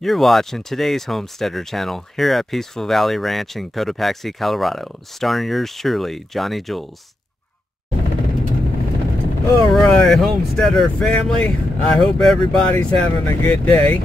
You're watching today's Homesteader channel here at Peaceful Valley Ranch in Cotopaxi, Colorado, starring yours truly, Johnny Jules. Alright, Homesteader family, I hope everybody's having a good day.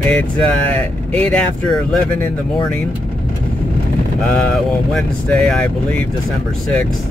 It's uh, 8 after 11 in the morning uh, on Wednesday, I believe December 6th.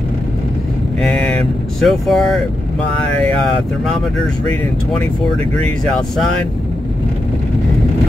And so far, my uh, thermometer's reading 24 degrees outside.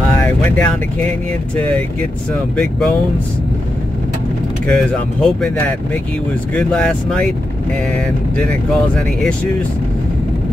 I went down the canyon to get some big bones because I'm hoping that Mickey was good last night and didn't cause any issues.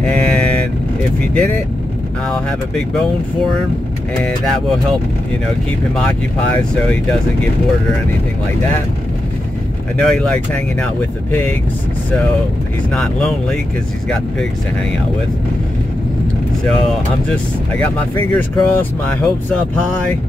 And if he didn't, I'll have a big bone for him and that will help, you know, keep him occupied so he doesn't get bored or anything like that. I know he likes hanging out with the pigs, so he's not lonely because he's got pigs to hang out with. So I'm just, I got my fingers crossed, my hopes up high,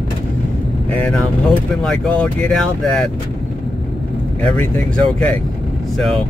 and I'm hoping like all get out that everything's okay. So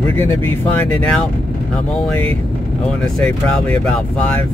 we're gonna be finding out. I'm only, I wanna say probably about five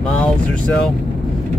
miles or so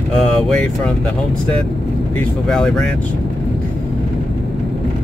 uh, away from the homestead, Peaceful Valley Ranch.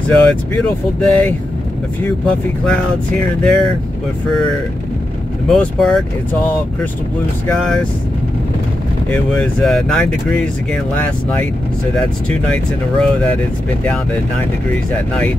So it's beautiful day, a few puffy clouds here and there, but for most part, it's all crystal blue skies. It was uh, 9 degrees again last night, so that's two nights in a row that it's been down to 9 degrees at night.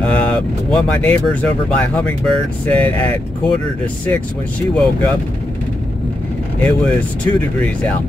Uh, one of my neighbors over by Hummingbird said at quarter to 6 when she woke up, it was 2 degrees out.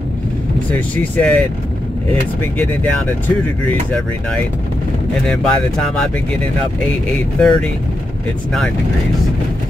So she said it's been getting down to 2 degrees every night, and then by the time I've been getting up 8, 8.30, it's 9 degrees.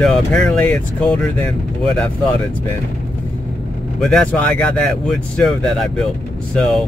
So apparently it's colder than what I thought it's been. But that's why I got that wood stove that I built. So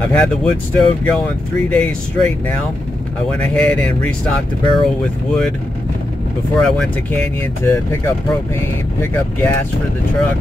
I've had the wood stove going three days straight now. I went ahead and restocked the barrel with wood before I went to Canyon to pick up propane, pick up gas for the truck,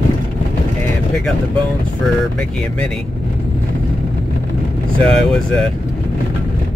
and pick up the bones for Mickey and Minnie. So it was a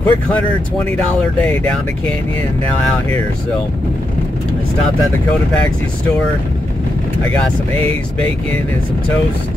quick $120 day down to Canyon and now out here. So Stopped at the Cotopaxi store. I got some eggs, bacon, and some toast.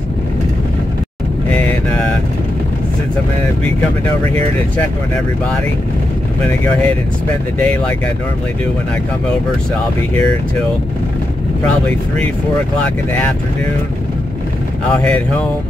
And uh, since I'm going to be coming over here to check on everybody, I'm going to go ahead and spend the day like I normally do when I come over. So I'll be here until probably 3, 4 o'clock in the afternoon. I'll head home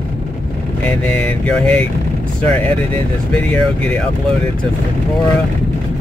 and then go ahead start editing this video, get it uploaded to Filmora,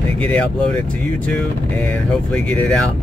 and get it uploaded to YouTube, and hopefully get it out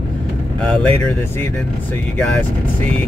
uh, later this evening so you guys can see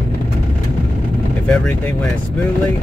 if everything went smoothly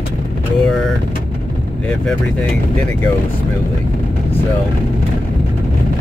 or if everything didn't go smoothly. So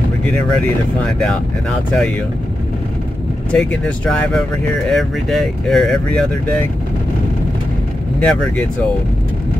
we're getting ready to find out and I'll tell you taking this drive over here every day or every other day never gets old.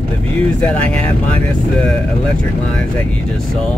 The views that I have minus the electric lines that you just saw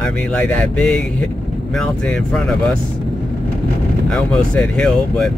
I mean like that big mountain in front of us I almost said hill, but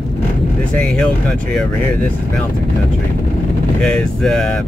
this ain't hill country over here. This is mountain country. Because uh,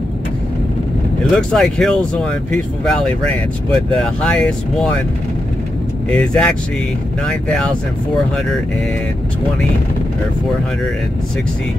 it looks like hills on Peaceful Valley Ranch, but the highest one is actually 9,420 or 460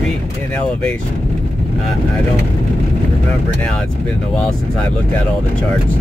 feet in elevation. I don't remember now. It's been a while since I looked at all the charts.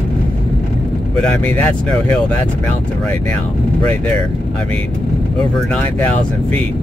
But I mean, that's no hill. That's a mountain right now, right there. I mean, over 9,000 feet.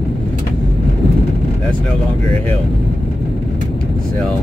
That's no longer a hill. So,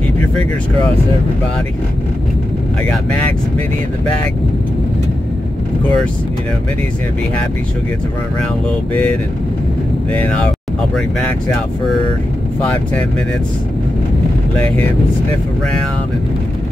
keep your fingers crossed, everybody. I got Max and Minnie in the back. Of course, you know, Minnie's going to be happy. She'll get to run around a little bit. And then I'll, I'll bring Max out for five, ten minutes. Let him sniff around and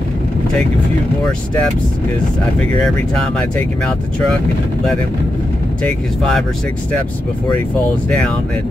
take a few more steps because I figure every time I take him out the truck and let him take his five or six steps before he falls down, it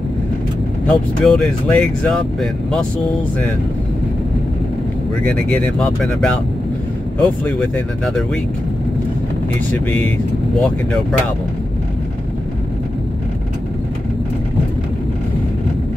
helps build his legs up and muscles and we're going to get him up in about, hopefully within another week. He should be walking no problem.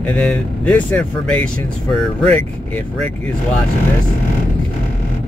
And then this information's for Rick, if Rick is watching this.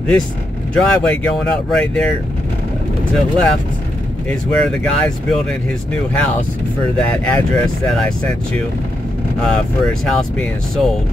This driveway going up right there to the left is where the guy's building his new house for that address that I sent you uh, for his house being sold.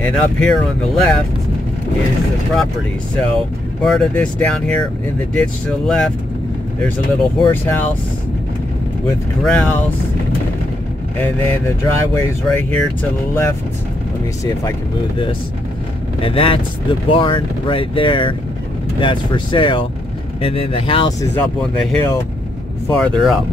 And up here on the left is the property. So part of this down here in the ditch to the left, there's a little horse house with corrals. And then the driveway's right here to the left. Let me see if I can move this. And that's the barn right there. That's for sale. And then the house is up on the hill farther up.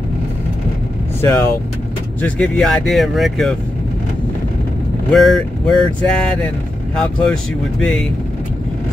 So just give you an idea, Rick, of where where it's at and how close you would be.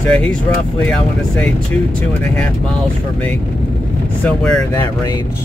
So he's roughly, I want to say, two, two and a half miles from me, somewhere in that range.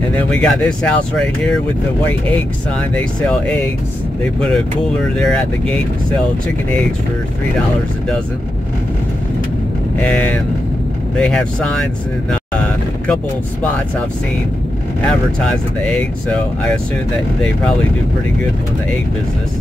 And then we got this house right here with the white egg sign. They sell eggs. They put a cooler there at the gate to sell chicken eggs for $3 a dozen. And they have signs in uh, a couple spots I've seen advertising the eggs. So I assume that they probably do pretty good on the egg business.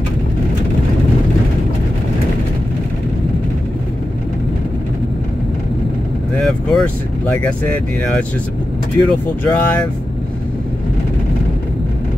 And then of course, like I said, you know, it's just a beautiful drive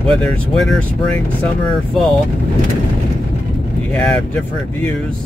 whether it's winter, spring, summer, or fall, you have different views.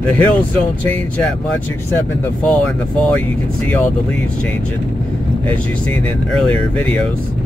The hills don't change that much except in the fall. In the fall, you can see all the leaves changing, as you've seen in earlier videos.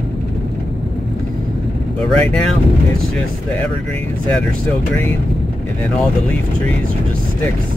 But right now, it's just the evergreens that are still green, and then all the leaf trees are just sticks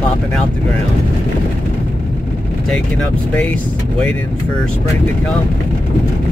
popping out the ground. Taking up space, waiting for spring to come,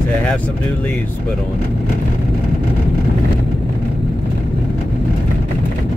to have some new leaves put on.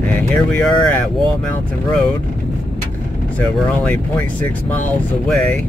And here we are at Wall Mountain Road. So we're only 0.6 miles away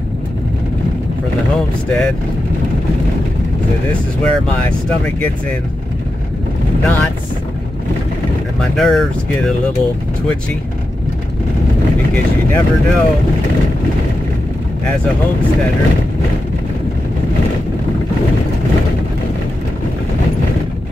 from the homestead. So this is where my stomach gets in knots and my nerves get a little twitchy because you never know as a homesteader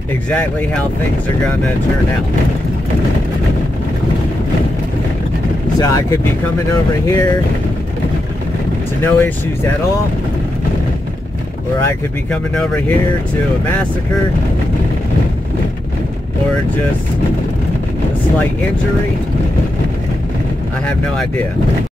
exactly how things are going to turn out. So I could be coming over here to no issues at all, or I could be coming over here to a massacre, or just a slight injury. I have no idea.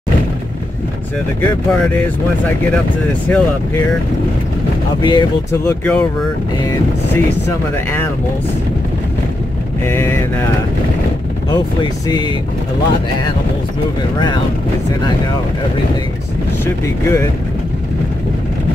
So the good part is once I get up to this hill up here, I'll be able to look over and see some of the animals and uh, hopefully see a lot of animals moving around because then I know everything should be good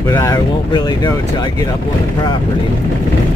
but I won't really know until I get up on the property.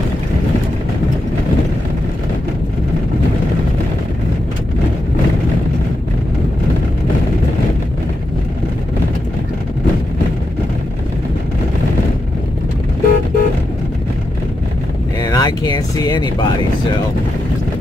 I can't see anybody. So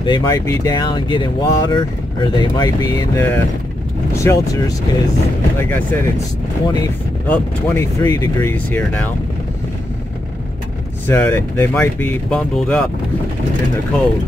they might be down getting water or they might be in the shelters because like I said it's 20 up 23 degrees here now. So they, might be bundled up in the cold.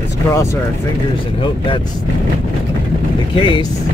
Let's cross our fingers and hope that's the case.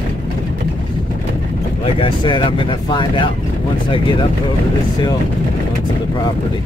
Like I said I'm gonna find out once I get up over this hill onto the property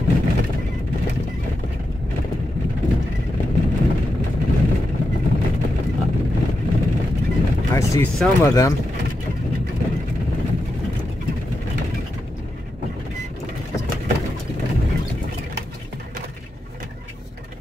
I see some of them.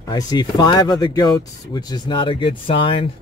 I see five of the goats, which is not a good sign,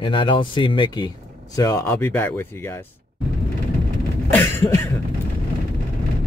and I don't see Mickey. So I'll be back with you guys.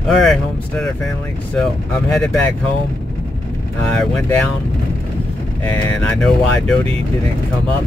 Alright, homesteader family. So I'm headed back home. I went down, and I know why Dodie didn't come up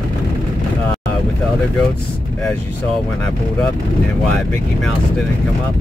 the other goats as you saw when I pulled up and why Mickey Mouse didn't come up.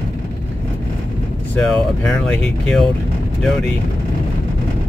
So apparently he killed Dodie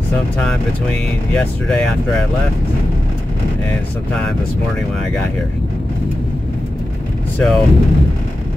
sometime between yesterday after I left and sometime this morning when I got here. So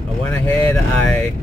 I went ahead, I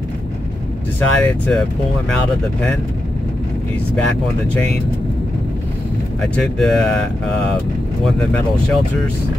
decided to pull him out of the pen. He's back on the chain. I took the uh, one of the metal shelters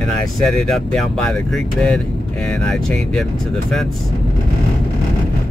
and I set it up down by the creek bed and I chained him to the fence.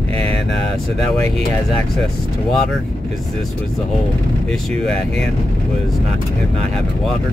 And uh, so that way he has access to water because this was the whole issue at hand was not him not having water.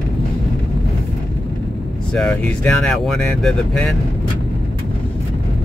So he's down at one end of the pen.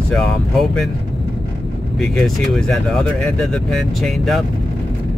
So I'm hoping because he was at the other end of the pen chained up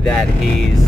that he's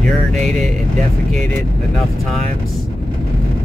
urinated and defecated enough times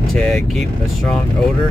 to keep a strong odor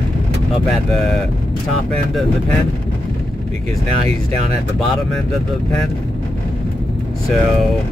up at the top end of the pen because now he's down at the bottom end of the pen. So,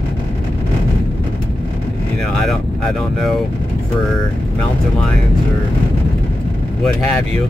you know, I don't, I don't know for mountain lions or what have you,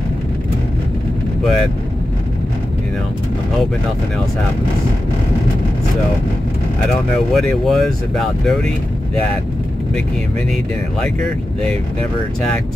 but you know, I'm hoping nothing else happens. So, I don't know what it was about Dodie that Mickey and Minnie didn't like her. They've never attacked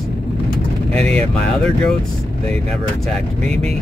any of my other goats. They never attacked Mimi.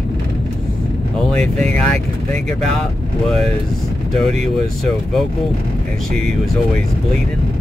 Only thing I can think about was Dodie was so vocal and she was always bleating.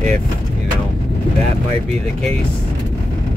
If, you know, that might be the case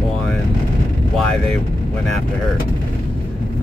on why they went after her.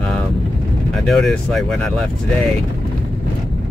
Um, I noticed, like, when I left today,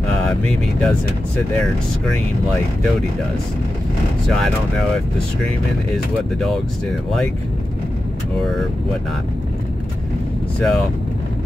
uh, Mimi doesn't sit there and scream like Dodie does. So I don't know if the screaming is what the dogs didn't like or whatnot. So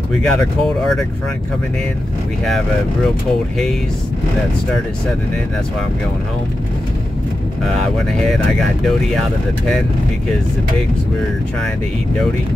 we got a cold Arctic front coming in. We have a real cold haze that started setting in. That's why I'm going home. Uh, I went ahead, I got Dodie out of the pen because the pigs were trying to eat Dodie.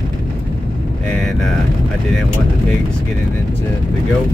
And uh, I didn't want the pigs getting into the goat.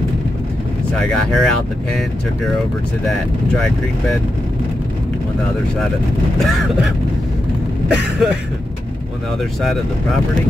So I got her out the pen, took her over to that dry creek bed on the other side of on the other side of the property.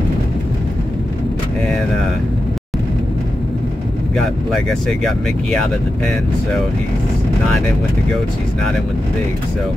And uh, got, like I said, got Mickey out of the pen, so he's not in with the goats, he's not in with the pigs, so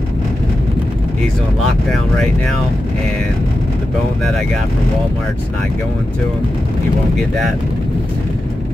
he's on lockdown right now, and the bone that I got from Walmart's not going to him. He won't get that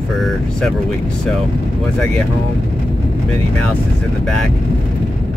for several weeks, so once I get home, Minnie Mouse is in the back.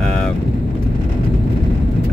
Um,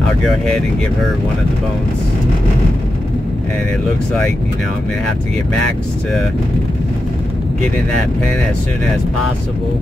I'll go ahead and give her one of the bones. And it looks like, you know, I'm going to have to get Max to get in that pen as soon as possible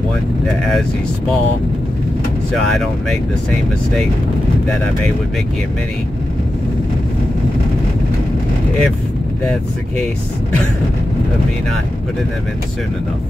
one as he's small so I don't make the same mistake that I made with Mickey and Minnie if that's the case of me not putting them in soon enough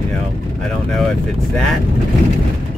you know I don't know if it's that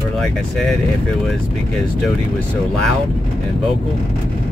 or like I said if it was because Dodie was so loud and vocal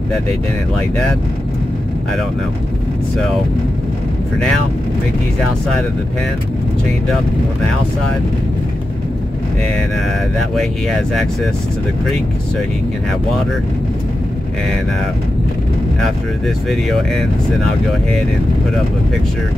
that they didn't like that I don't know so for now Mickey's outside of the pen, chained up on the outside. And uh, that way he has access to the creek so he can have water. And uh, after this video ends, then I'll go ahead and put up a picture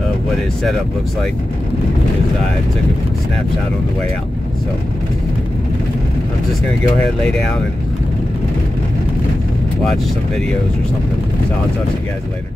of what his setup looks like because I took a snapshot on the way out. So I'm just going to go ahead and lay down and watch some videos or something. So I'll talk to you guys later.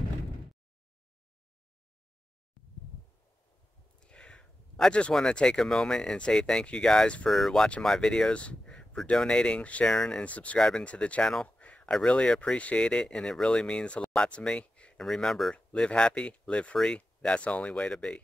I just want to take a moment and say thank you guys for watching my videos, for donating, sharing, and subscribing to the channel. I really appreciate it and it really means a lot to me. And remember, live happy, live free. That's the only way to be.